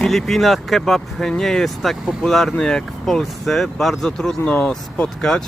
Filipinach kebab nie jest tak popularny jak w Polsce. Bardzo trudno spotkać,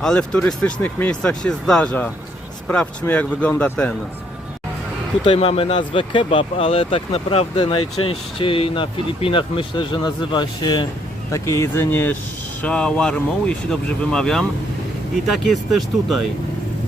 ale w turystycznych miejscach się zdarza. Sprawdźmy jak wygląda ten. Tutaj mamy nazwę kebab, ale tak naprawdę najczęściej na Filipinach myślę, że nazywa się takie jedzenie shawarmą, jeśli dobrze wymawiam. I tak jest też tutaj.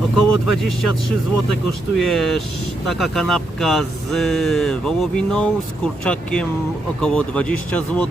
Około 23 zł kosztuje sz- taka kanapka z wołowiną, z kurczakiem około 20 zł.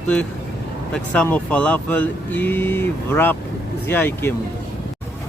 Tak samo falafel i wrap z jajkiem.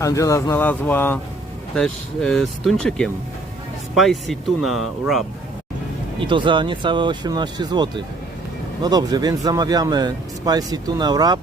Angela znalazła też e, z tuńczykiem. Spicy tuna wrap. I to za niecałe 18 zł. No dobrze, więc zamawiamy spicy tuna wrap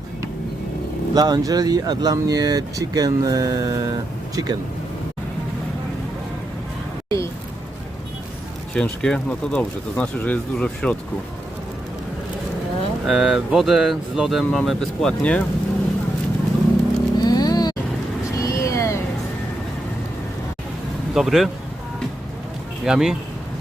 dla Angeli, a dla mnie chicken e, chicken. Ciężkie? No to dobrze, to znaczy, że jest dużo w środku. E, wodę z lodem mamy bezpłatnie. Cheers. Dobry?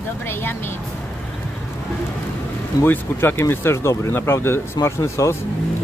Dobre, yummy. Mój z kurczakiem jest też dobry, naprawdę smaczny sos.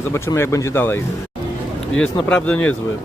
Zobaczymy jak będzie dalej. Jest naprawdę niezły.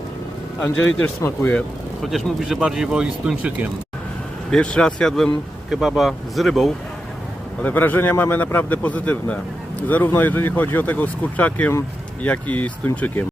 Angeli też smakuje, chociaż mówi, że bardziej woli z tuńczykiem. Pierwszy raz jadłem kebaba z rybą, ale wrażenia mamy naprawdę pozytywne. Zarówno jeżeli chodzi o tego z kurczakiem, jak i z tuńczykiem.